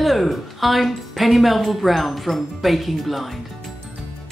Hello, I'm Penny Melville Brown from Baking Blind.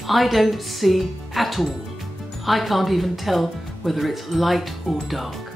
I don't see at all. I can't even tell whether it's light or dark.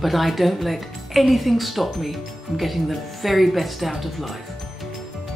But I don't let anything stop me from getting the very best out of life.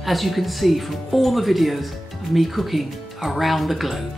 As you can see from all the videos of me cooking around the globe.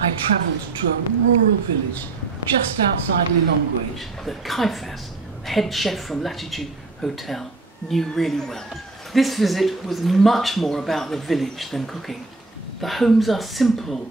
I travelled to a rural village just outside Lilongwe that Kaifas, the head chef from Latitude Hotel, knew really well. This visit was much more about the village than cooking. The homes are simple,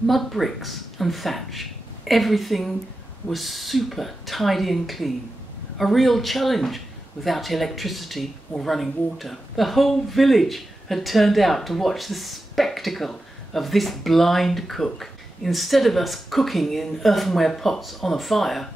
mud bricks and thatch. Everything was super tidy and clean. A real challenge without electricity or running water. The whole village had turned out to watch the spectacle of this blind cook. Instead of us cooking in earthenware pots on a fire,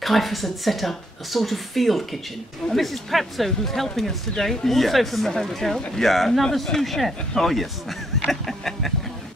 Kaifas had set up a sort of field kitchen. And this is Patso who's helping us today, also Yes. from the hotel. Yeah. Another sous chef. Oh, yes.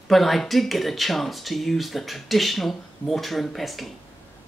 But I did get a chance to use the traditional mortar and pestle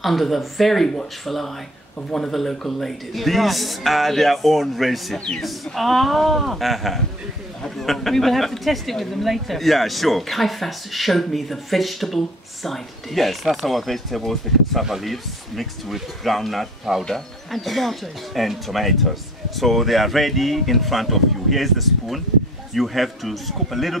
under the very watchful eye of one of the local ladies. These are their own recipes. Ah, Uh-huh. we will have to test it with them later. Yeah, sure. Kaifas showed me the vegetable side dish. Yes, that's our vegetables, the cassava leaves mixed with groundnut powder And tomatoes. and tomatoes. So they are ready in front of you. Here's the spoon. You have to scoop a little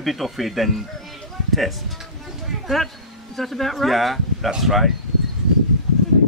bit of it and test. That, is that about right? Yeah, that's right.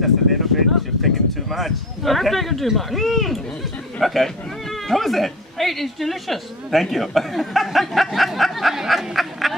Just a little bit. You're taken too much. No, I'm Okay. taken too much. Okay. How is it? It is delicious. Thank you.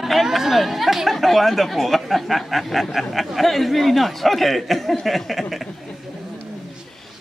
Excellent. Wonderful. That is really nice. Okay.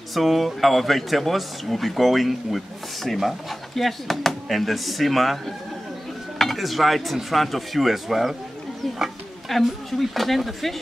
so our vegetables will be going with nsima, Yes. and the nsima is right in front of you as well. Um, should we present the fish?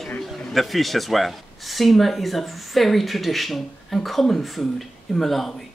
The fish as well. Sima is a very traditional and common food in Malawi.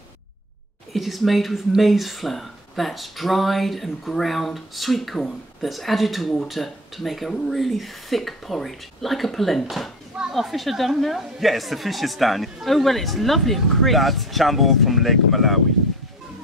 It is made with maize flour that's dried and ground sweet corn that's added to water to make a really thick porridge, like a polenta. Our fish are done now? Yes, the fish is done. Oh, well, it's lovely and crisp. That's chambo from Lake Malawi.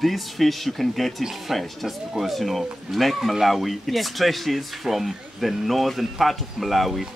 This fish you can get it fresh just because you know Lake Malawi it Yes. stretches from the northern part of Malawi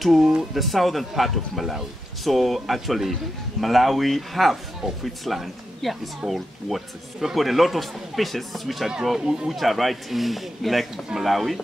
to the southern part of Malawi. So actually Malawi half of its land Yeah. is all waters. We've got a lot of species which are grow, which are right in Lake Malawi.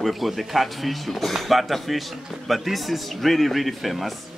We've got the catfish, we've got the butterfish, but this is really really famous.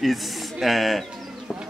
It's uh,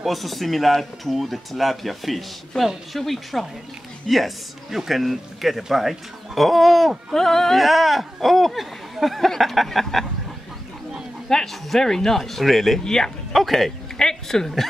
also similar to the tilapia fish. Well, shall we try it? Yes, you can get a bite. Oh, yeah. Oh, That's very nice. really? Yeah. Okay. Excellent.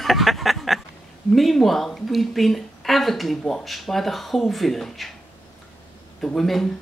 Meanwhile, we've been avidly watched by the whole village. The women,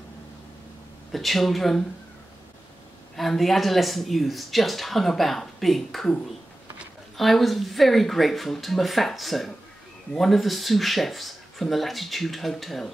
the children, and the adolescent youths just hung about being cool. I was very grateful to Mphatso, one of the sous chefs from the Latitude Hotel.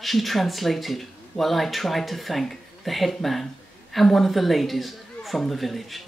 She translated while I tried to thank the headman and one of the ladies from the village.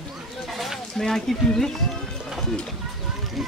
May I give you this?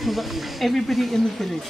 For the- everybody in the village.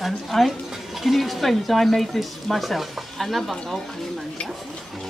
And I, can you explain that I made this myself? anabanga ukhalimandla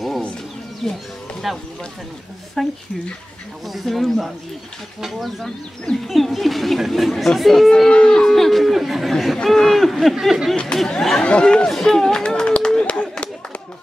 oh. Yes. Thank you so much.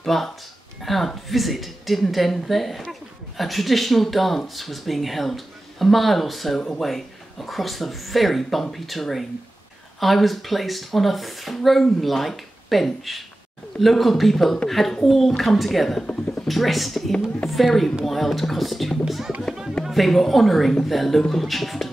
But our visit didn't end there. A traditional dance was being held a mile or so away across the very bumpy terrain. I was placed on a throne like bench. Local people had all come together, dressed in very wild costumes. They were honouring their local chieftain.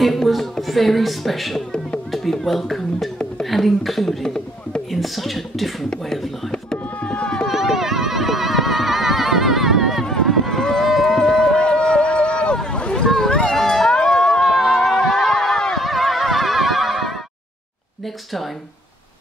It was very special to be welcomed and included in such a different way of life. Next time,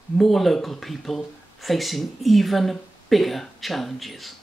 more local people facing even bigger challenges.